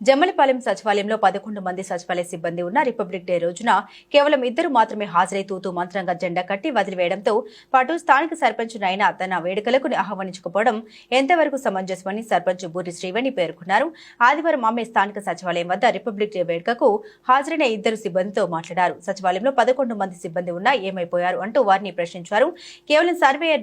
జమ్మలపాలెం సచివాలయంలో పదకొండు మంది సచివాలయ సిబ్బంది ఉన్న రిపబ్లిక్ డే రోజున కేవలం ఇద్దరు మాత్రమే హాజరై తూతూ మంత్రంగా జెండా కట్టి వదిలివేయడంతో పాటు స్థానిక సర్పంచ్ నైనా తన వేడుకలకు ఆహ్వానించకపోవడం ఎంతవరకు సమంజసమని సర్పంచ్ బూరి శ్రీవేణి పేర్కొన్నారు. ఆదివారం ఆమె స్థానిక సచివాలయం వద్ద రిపబ్లిక్ డే వేడుకకు హాజరైన ఇద్దరు సిబ్బందితో మాట్లాడారు. సచివాలయంలో పదకొండు మంది సిబ్బంది ఉన్నా ఏమైపోయారు అంటూ వారిని ప్రశ్నించారు. కేవలం సర్వేయర్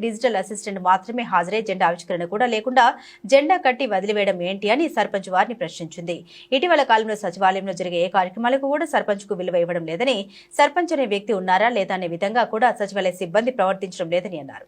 డిజిటల్ అసిస్టెంట్ మాత్రమే హాజరై జెండా ఆవిష్కరణ కూడా లేకుండా జెండా కట్టి వదిలివేయడం ఏంటి అని సర్పంచ్ వారిని ప్రశ్నించింది. ఇటీవల కాలంలో సచివాలయంలో జరిగే ఏ కార్యక్రమాలకు కూడా సర్పంచ్కు విలువ ఇవ్వడం లేదని సర్పంచ్ అనే వ్యక్తి ఉన్నారా లేదా అనే విధంగా కూడా సచివాలయ సిబ్బంది ప్రవర్తించడం లేదని అన్నారు.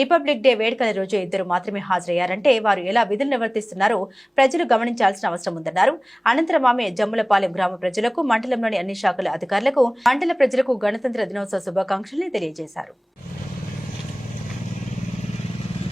రిపబ్లిక్ డే వేడుకల రోజు ఇద్దరు మాత్రమే హాజరయ్యారంటే వారు ఎలా విధులు నిర్వర్తిస్తున్నారో ప్రజలు గమనించాల్సిన అవసరం ఉందన్నారు. అనంతరం ఆమె జమ్ములపాలెం గ్రామ ప్రజలకు మండలంలోని అన్ని శాఖల అధికారులకు మండల ప్రజలకు గణతంత్ర దినోత్సవ శుభాకాంక్షల్ని తెలియజేశారు.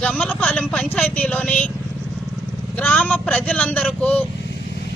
జమ్మలపాలెం పంచాయతీలోని గ్రామ ప్రజలందరకు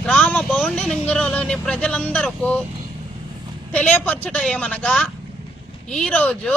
గ్రామ బౌండరీలోని ప్రజలందరకు తెలియపరచుట ఏమనగా ఈరోజు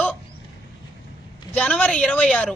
జనవరి ఇరవై ఆరు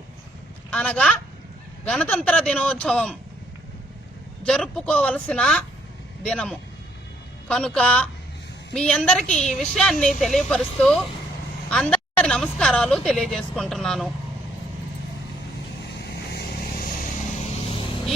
అనగా గణతంత్ర దినోత్సవం జరుపుకోవలసిన దినము. కనుక మీ అందరికీ ఈ విషయాన్ని తెలియపరుస్తూ అందరి నమస్కారాలు తెలియజేసుకుంటున్నాను.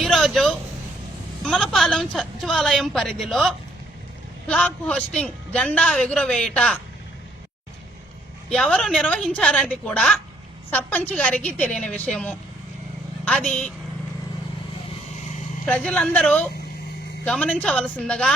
ఈరోజు అమలపాలెం సచివాలయం పరిధిలో ఫ్లాగ్ హోస్టింగ్ జెండా ఎగురవేయుట. ఎవరు నిర్వహించారనేది కూడా సర్పంచ్ గారికి తెలియని విషయము. అది ప్రజలందరూ గమనించవలసిందిగా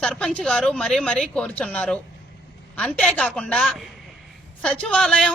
సర్పంచ్ గారు మరీ మరీ కోరుచున్నారు. అంతేకాకుండా సచివాలయం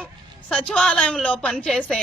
సచివాలయంలో పనిచేసే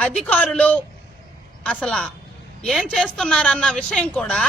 అధికారులు అసలు ఏం చేస్తున్నారన్న విషయం కూడా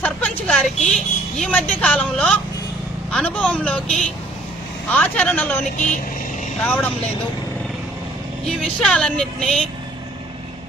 సర్పంచ్ గారికి ఈ మధ్య కాలంలో అనుభవంలోకి ఆచరణలోనికి రావడం లేదు. ఈ విషయాలన్నింటినీ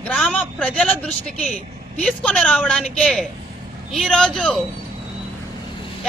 గ్రామ ప్రజల దృష్టికి తీసుకొని రావడానికే ఈరోజు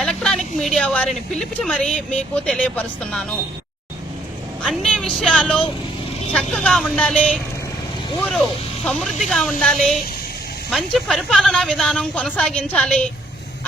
ఎలక్ట్రానిక్ మీడియా వారిని పిలిపించి మరీ మీకు తెలియపరుస్తున్నాను. అన్ని విషయాలు చక్కగా ఉండాలి. ఊరు సమృద్ధిగా ఉండాలి మంచి పరిపాలనా విధానం కొనసాగించాలి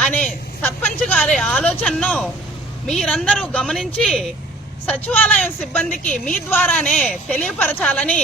అనే సర్పంచ్ గారి ఆలోచనను మీరందరూ గమనించి సచివాలయం సిబ్బందికి మీ ద్వారానే తెలియపరచాలని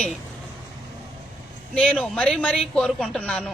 నేను మరీ మరీ కోరుకుంటున్నాను.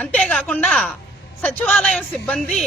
అంతేకాకుండా సచివాలయం సిబ్బంది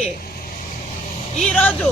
ఈరోజు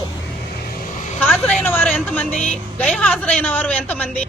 హాజరైన వారు ఎంతమంది గైహాజరైన వారు ఎంతమంది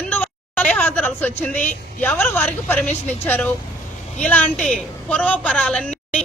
ఎందువల్ల హాజరాల్సి వచ్చింది ఎవరు వారికి పర్మిషన్ ఇచ్చారు? ఇలాంటి పూర్వపరాలన్నీ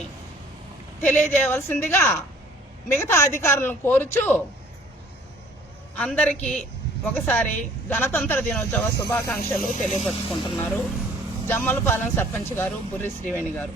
తెలియజేయవలసిందిగా మిగతా అధికారులను కోరుచు అందరికీ ఒకసారి గణతంత్ర దినోత్సవ శుభాకాంక్షలు తెలియపరుచుకుంటున్నారు. జమ్మలపాలెం సర్పంచ్ గారు బుర్రి శ్రీవేణి గారు.